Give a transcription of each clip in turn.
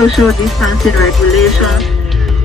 social distancing regulations.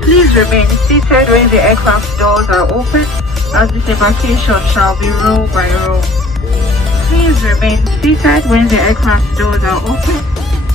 Please remain seated when the aircraft doors are open as disembarkation shall be row by row. Please remain seated when the aircraft doors are open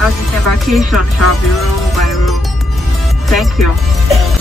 as disembarkation shall be row by row. Thank you.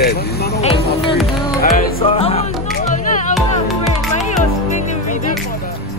Who's scared? And you do. I saw Oh no, I'm not, I'm not afraid. My ear was spinning me. The-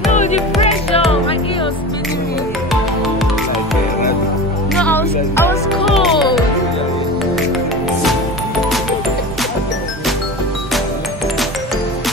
No, the pressure. My ear was spinning me. like a rabbit. No, I was, I was cold.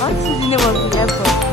What's the name of the airport?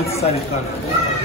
Let me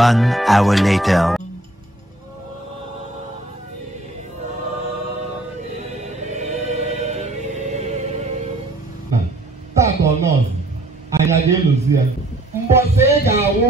One hour later. taata nọọsụ anyị a ga-elozi ya mbọsị ị ga-awụ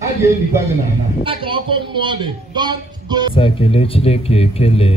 a ga-elikwa gị n'ala aka ọkụ mmụọ dị don't go. Sa kelee Chineke ekele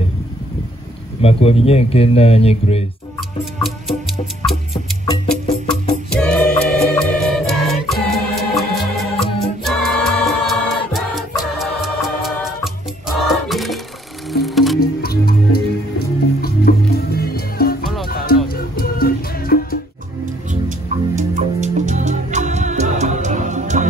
maka onyinye nke nna anyị Grace.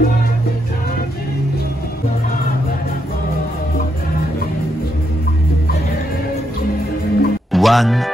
One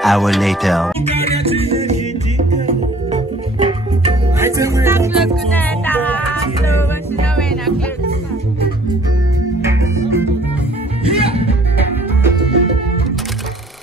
hour later.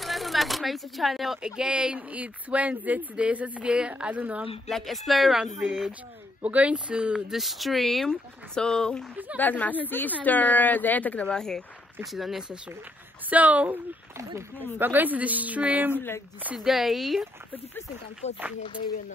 Welcome back to my YouTube channel again. It's Wednesday today, so today I don't know. I'm like exploring around the village. We're going to the stream, so that's my sister. They're talking about here, which is unnecessary. So we're going to the stream today. But the person can here very well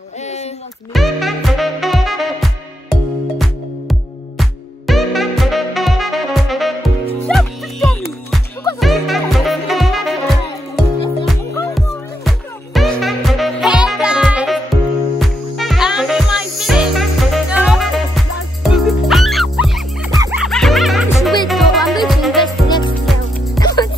now.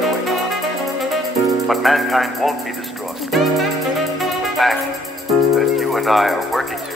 going on. But mankind won't be destroyed. The fact that you and I are working together.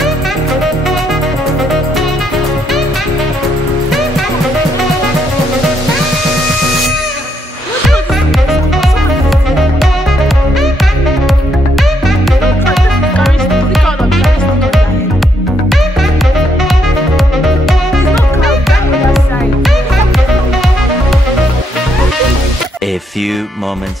Moments.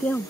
Damn.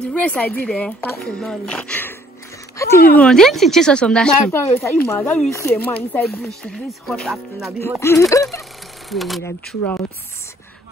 The race I did there, that's a lot. What did you run? Didn't you chase us from that street? Marathon race, are you mad? How you see a man inside bush in this hot afternoon? I'll be hot. yeah, like throughout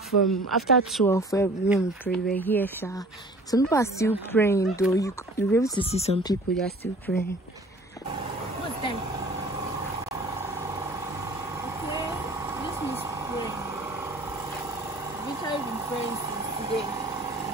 from after 12 when we pray, we're here, sha. Some people are still praying though. You you'll be able to see some people they are still praying. What's time? Okay, this means praying. Literally been today.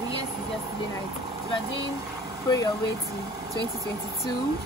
We yes yesterday night. We are doing pray your way to 2022.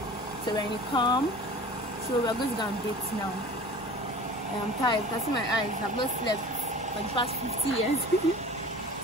So we're come. So we are going to go and date now. I am tired. You can see my eyes. I've not slept for the past 50 years.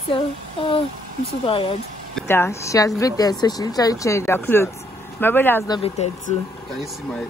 so, oh, I'm so tired. Yeah, she has bathed, so she literally changed her clothes. My brother has not bathed too. Can you see my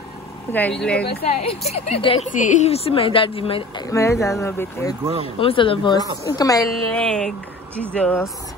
Look at his leg. Dirty. If you see my daddy, my, my daddy has not bathed. Almost all of us. Look at my leg. Jesus.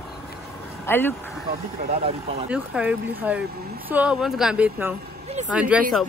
I look I look horribly horrible. So I want to go and bathe now. And dress up.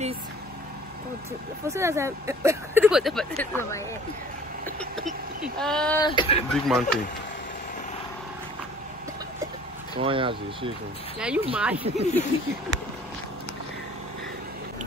For so that I whatever on my head. Uh, Big man thing. One has a shaking. are you mad?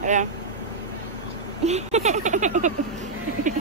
yeah.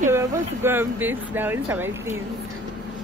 we're about to go and bathe now. These are my things.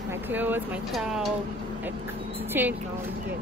My clothes, my towel, like, to change now. Get.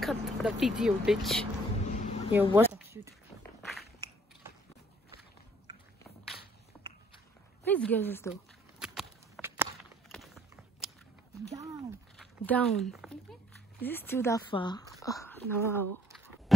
Cut the video, bitch. Yeah, what? Where's girls though? Down. Down. Is it still that far? Oh, no.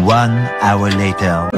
One hour later.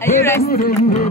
Are you resting?